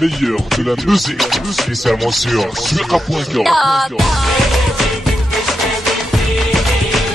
meilleur de la musique, spécialement sur suica.com.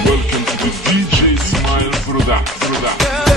Welcome to the DJ Smile Froda.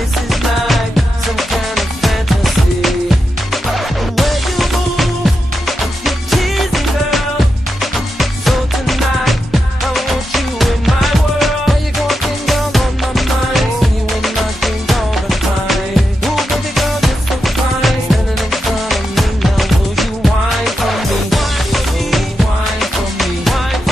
this is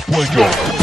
Suica.com.